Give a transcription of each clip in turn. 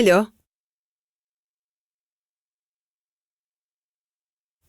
Alo.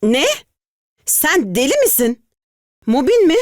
Ne? Sen deli misin? Mobin mi?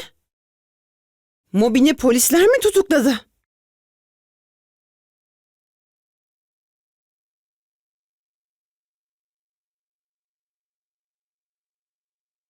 Mobin'i polisler mi tutukladı?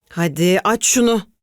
Hadi aç şunu.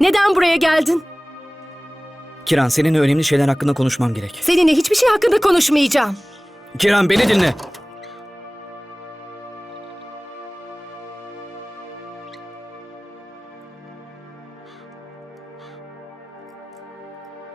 Neden buraya geldin? Kiran seninle önemli şeyler hakkında konuşmam gerek. Seninle hiçbir şey hakkında konuşmayacağım. Kiran beni dinle.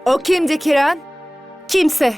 O kimdi Kiran? Kimse.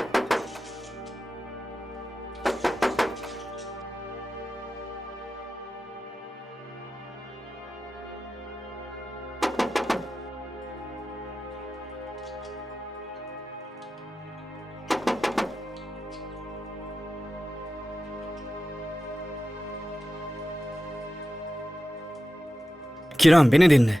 Kiran beni dinle.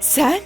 Sen?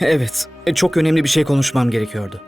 Evet, çok önemli bir şey konuşmam gerekiyordu.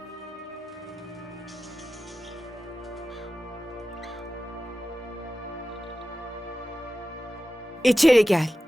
İçeri gel.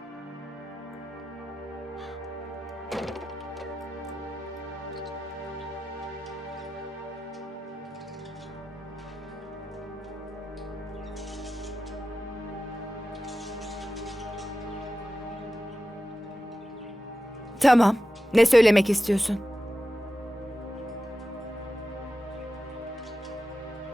Tamam. Ne söylemek istiyorsun?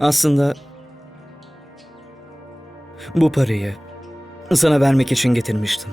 Aslında bu parayı sana vermek için getirmiştim.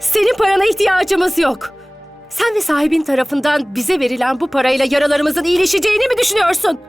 Senin parana ihtiyacımız yok. Sen ve sahibin tarafından bize verilen bu parayla yaralarımızın iyileşeceğini mi düşünüyorsun?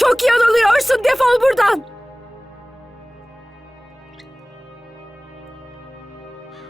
Çok yanılıyorsun. Defol buradan.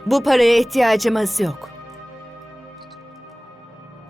Bu paraya ihtiyacımız yok.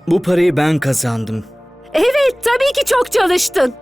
Bu parayı ben kazandım. Evet, tabii ki çok çalıştın.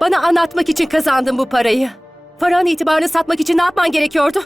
Bana anlatmak için kazandın bu parayı. Paranın itibarını satmak için ne yapman gerekiyordu?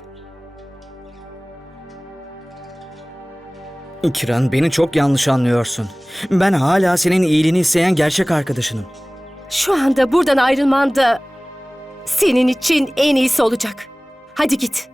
Kiran beni çok yanlış anlıyorsun. Ben hala senin iyiliğini isteyen gerçek arkadaşınım. Şu anda buradan ayrılman da senin için en iyisi olacak. Hadi git.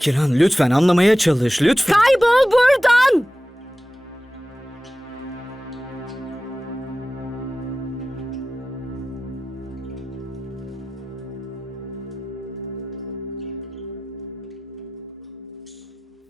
Kiran lütfen anlamaya çalış lütfen. Kaybol buradan.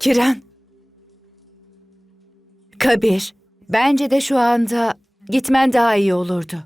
Kiran. Kabir. Bence de şu anda gitmen daha iyi olurdu.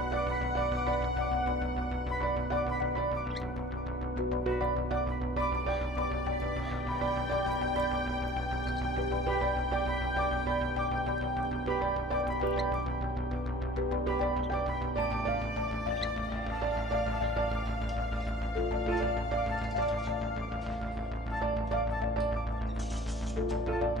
you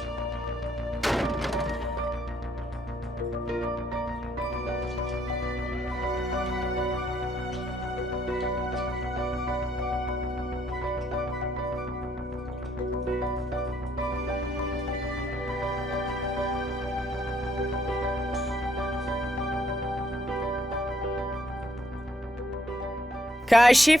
Kaşif,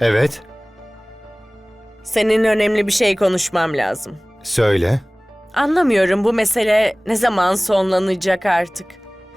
Evet, senin önemli bir şey konuşmam lazım. söyle. Anlamıyorum bu mesele ne zaman sonlanacak artık.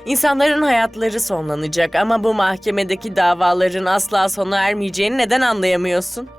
İnsanların hayatları sonlanacak ama bu mahkemedeki davaların asla sona ermeyeceğini neden anlayamıyorsun?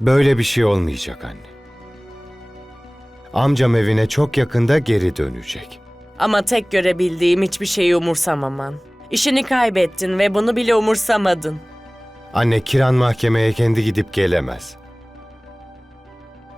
Böyle bir şey olmayacak anne. Amcam evine çok yakında geri dönecek. Ama tek görebildiğim hiçbir şeyi umursamaman. İşini kaybettin ve bunu bile umursamadın. Anne Kiran mahkemeye kendi gidip gelemez.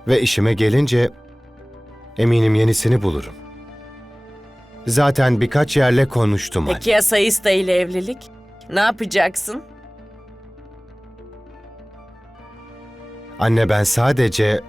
Ve işime gelince eminim yenisini bulurum. Zaten birkaç yerle konuştum anne. Peki ya Sayısta ile evlilik? Ne yapacaksın? Anne ben sadece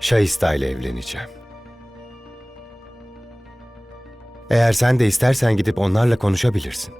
Şahista ile evleneceğim. Eğer sen de istersen gidip onlarla konuşabilirsin.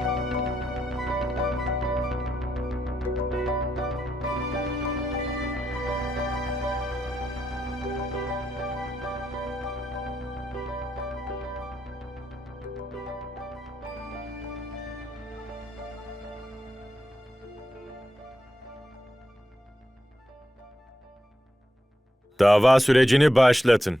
Dava sürecini başlatın.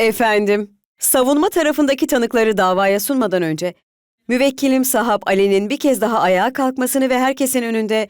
Efendim, savunma tarafındaki tanıkları davaya sunmadan önce müvekkilim Sahap Ali'nin bir kez daha ayağa kalkmasını ve herkesin önünde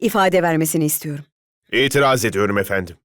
ifade vermesini istiyorum. İtiraz ediyorum efendim.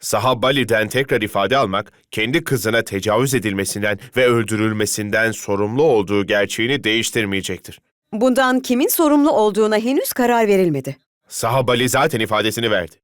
Sahab Ali'den tekrar ifade almak, kendi kızına tecavüz edilmesinden ve öldürülmesinden sorumlu olduğu gerçeğini değiştirmeyecektir. Bundan kimin sorumlu olduğuna henüz karar verilmedi. Sahab Ali zaten ifadesini verdi.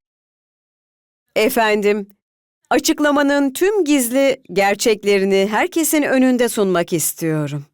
Efendim, açıklamanın tüm gizli gerçeklerini herkesin önünde sunmak istiyorum.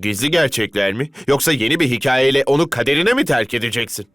Gizli gerçekler mi? Yoksa yeni bir hikayeyle onu kaderine mi terk edeceksin?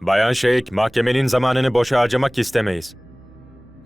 Bayan Şeyh, mahkemenin zamanını boşa harcamak istemeyiz.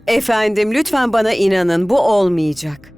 Efendim, lütfen bana inanın, bu olmayacak.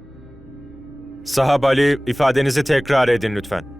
Sahab Ali, ifadenizi tekrar edin lütfen.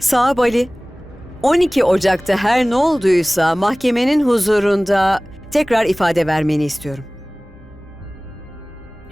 Sahap Ali, 12 Ocak'ta her ne olduysa mahkemenin huzurunda tekrar ifade vermeni istiyorum.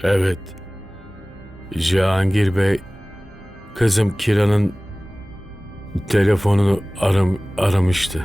Evet. Cihangir Bey, kızım Kira'nın telefonunu aram aramıştı.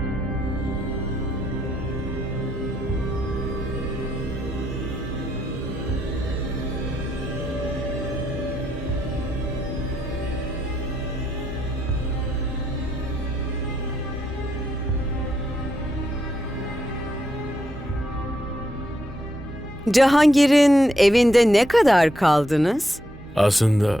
Cihangir'in evinde ne kadar kaldınız? Aslında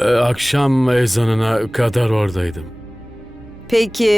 e, akşam ezanına kadar oradaydım. Peki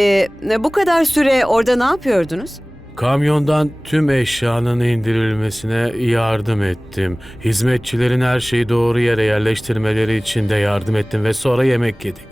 e, bu kadar süre orada ne yapıyordunuz? Kamyondan tüm eşyanın indirilmesine yardım ettim. Hizmetçilerin her şeyi doğru yere yerleştirmeleri için de yardım ettim ve sonra yemek yedik.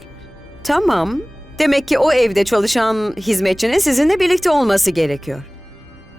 Tamam. Demek ki o evde çalışan hizmetçinin sizinle birlikte olması gerekiyor.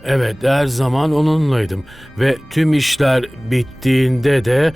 Evet, her zaman onunlaydım ve tüm işler bittiğinde de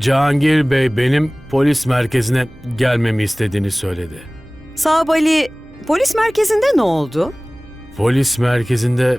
Cihangir Bey benim polis merkezine gelmemi istediğini söyledi. Sahab Ali, polis merkezinde ne oldu? Polis merkezinde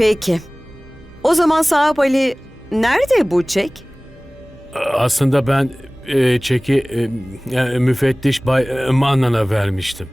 Peki. O zaman Sahab Ali, nerede bu çek? aslında ben e, çeki e, e, müfettiş Bay e, Mannan'a vermiştim.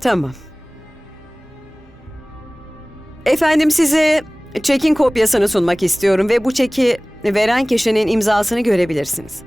Tamam. Efendim size çekin kopyasını sunmak istiyorum ve bu çeki veren kişinin imzasını görebilirsiniz.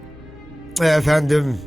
Efendim,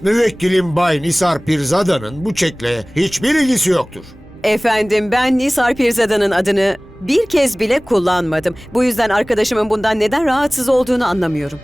müvekkilim Bay Nisar Pirzada'nın bu çekle hiçbir ilgisi yoktur. Efendim ben Nisar Pirzada'nın adını bir kez bile kullanmadım. Bu yüzden arkadaşımın bundan neden rahatsız olduğunu anlamıyorum.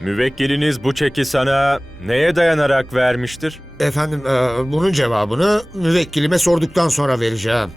Müvekkiliniz bu çeki sana neye dayanarak vermiştir? Efendim, e, bunun cevabını müvekkilime sorduktan sonra vereceğim.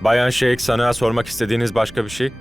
Bayan Şeyh sana sormak istediğiniz başka bir şey?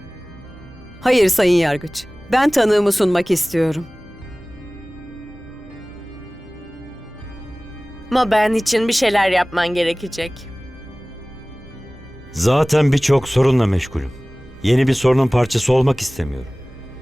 Hayır Sayın Yargıç. Ben tanığımı sunmak istiyorum. Ama ben için bir şeyler yapman gerekecek. Zaten birçok sorunla meşgulüm. Yeni bir sorunun parçası olmak istemiyorum.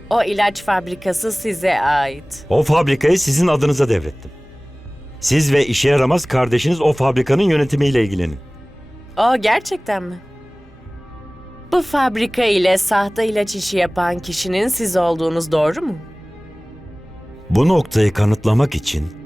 O ilaç fabrikası size ait. O fabrikayı sizin adınıza devrettim. Siz ve işe yaramaz kardeşiniz o fabrikanın yönetimiyle ilgilenin. O gerçekten mi? Bu fabrika ile sahte ilaç işi yapan kişinin siz olduğunuz doğru mu? Bu noktayı kanıtlamak için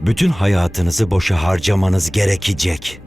bütün hayatınızı boşa harcamanız gerekecek.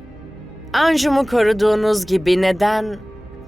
Anjum'u koruduğunuz gibi neden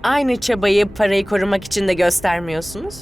aynı çabayı parayı korumak için de göstermiyorsunuz?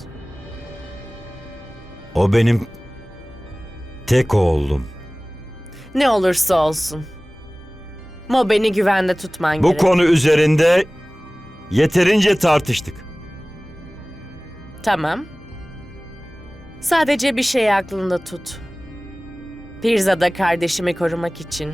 O benim tek oğlum. Ne olursa olsun. Mo beni güvende tutman Bu gerek. konu üzerinde yeterince tartıştık. Tamam. Sadece bir şeyi aklında tut. Pirza'da kardeşimi korumak için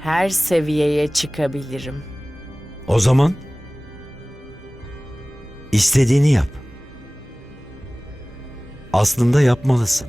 her seviyeye çıkabilirim. O zaman istediğini yap. Aslında yapmalısın.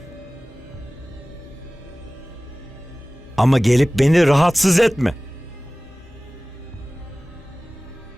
Ama gelip beni rahatsız etme.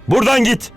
Buradan git.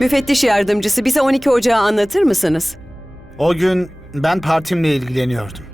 Müfettiş yardımcısı bize 12 Ocağı anlatır mısınız? O gün ben partimle ilgileniyordum.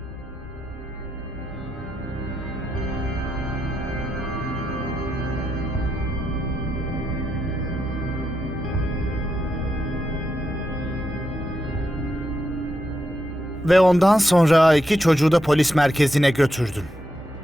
Ve ondan sonra iki çocuğu da polis merkezine götürdüm.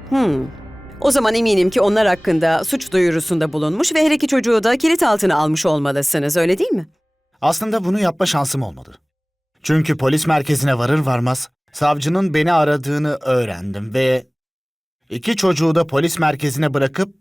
Hmm. O zaman eminim ki onlar hakkında suç duyurusunda bulunmuş ve her iki çocuğu da kilit altına almış olmalısınız, öyle değil mi? Aslında bunu yapma şansım olmadı. Çünkü polis merkezine varır varmaz savcının beni aradığını öğrendim ve iki çocuğu da polis merkezine bırakıp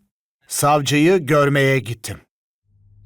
savcıyı görmeye gittim.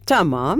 Tamam.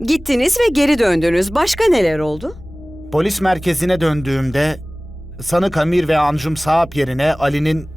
Gittiniz ve geri döndünüz. Başka neler oldu? Polis merkezine döndüğümde sanık Amir ve Anjum Saap yerine Ali'nin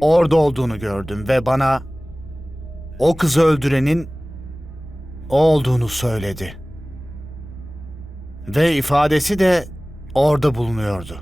orada olduğunu gördüm ve bana o kızı öldürenin o olduğunu söyledi. Ve ifadesi de orada bulunuyordu.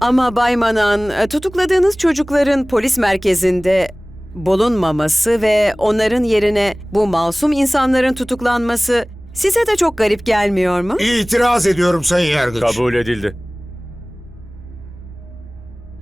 Ama Bay Manan, tutukladığınız çocukların polis merkezinde bulunmaması ve onların yerine bu masum insanların tutuklanması size de çok garip gelmiyor mu? İtiraz ediyorum Sayın Yargıç. Kabul edildi.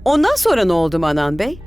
Ondan sonra ne oldu Manan Bey?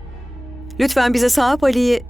Lütfen bize Sahap Ali'yi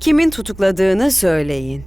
kimin tutukladığını söyleyin.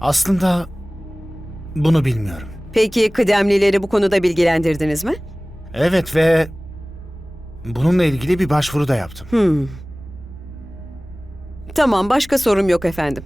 Aslında bunu bilmiyorum. Peki kıdemlileri bu konuda bilgilendirdiniz mi? Evet ve bununla ilgili bir başvuru da yaptım. Hmm. Tamam, başka sorum yok efendim.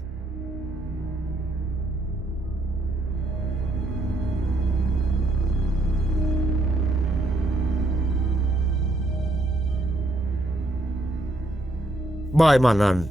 Bay Manan,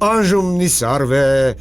Anjum Nisar ve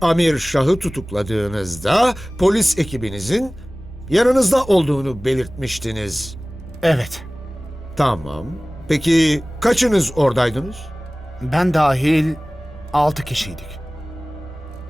Amir Şah'ı tutukladığınızda polis ekibinizin yanınızda olduğunu belirtmiştiniz. Evet, Tamam. Peki kaçınız oradaydınız? ben dahil altı kişiydik.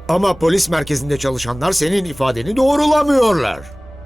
Ama polis merkezinde çalışanlar senin ifadeni doğrulamıyorlar.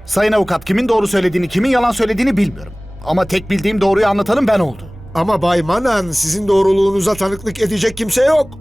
Sayın avukat kimin doğru söylediğini, kimin yalan söylediğini bilmiyorum. Ama tek bildiğim doğruyu anlatanın ben oldu. Ama Bay Manan sizin doğruluğunuza tanıklık edecek kimse yok.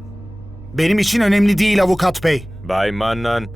Benim için önemli değil avukat bey. Bay Mannan,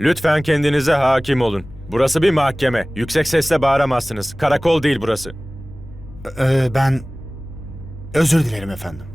lütfen kendinize hakim olun. Burası bir mahkeme. Yüksek sesle bağıramazsınız. Karakol değil burası. Ee, ben özür dilerim efendim.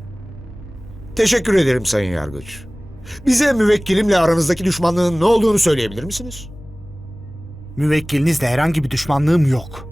Teşekkür ederim Sayın Yargıç. Bize müvekkilimle aranızdaki düşmanlığın ne olduğunu söyleyebilir misiniz? Müvekkilinizle herhangi bir düşmanlığım yok.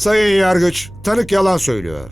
Sayın Yargıç, tanık yalan söylüyor.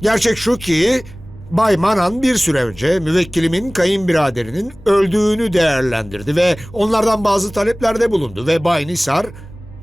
Gerçek şu ki Bay Manan bir süre önce müvekkilimin kayınbiraderinin öldüğünü değerlendirdi ve onlardan bazı taleplerde bulundu ve Bay Nisar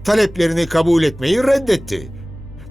taleplerini kabul etmeyi reddetti.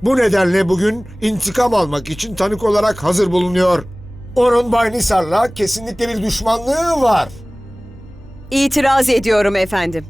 Bu nedenle bugün intikam almak için tanık olarak hazır bulunuyor. Onun Bay Nisar'la kesinlikle bir düşmanlığı var. İtiraz ediyorum efendim.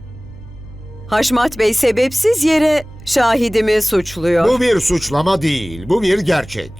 Haşmat Bey sebepsiz yere şahidimi suçluyor. Bu bir suçlama değil, bu bir gerçek.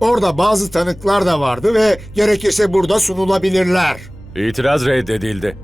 Orada bazı tanıklar da vardı ve gerekirse burada sunulabilirler. İtiraz reddedildi.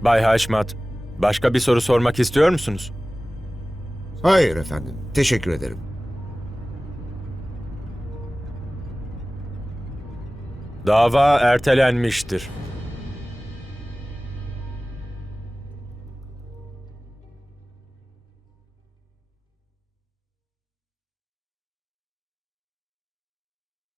Bay Haşmat, başka bir soru sormak istiyor musunuz? Hayır efendim, teşekkür ederim. Dava ertelenmiştir.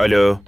Alo.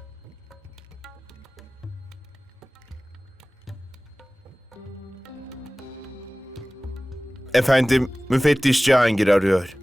Efendim, müfettiş Cihangir arıyor.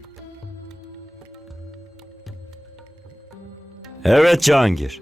Evet Cihangir.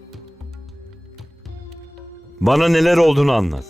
Bana neler olduğunu anlat.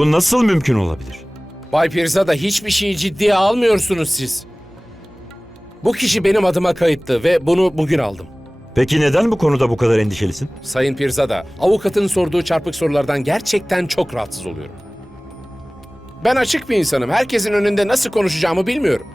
Bu nasıl mümkün olabilir? Bay Pirzada hiçbir şeyi ciddiye almıyorsunuz siz. Bu kişi benim adıma kayıttı ve bunu bugün aldım. Peki neden bu konuda bu kadar endişelisin? Sayın Pirzada, avukatın sorduğu çarpık sorulardan gerçekten çok rahatsız oluyorum. Ben açık bir insanım. Herkesin önünde nasıl konuşacağımı bilmiyorum.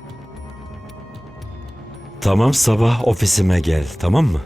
Tamam sabah ofisime gel tamam mı?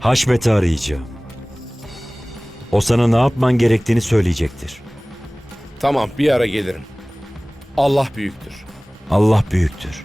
Haşmet'i arayacağım. O sana ne yapman gerektiğini söyleyecektir. Tamam, bir ara gelirim. Allah büyüktür. Allah büyüktür.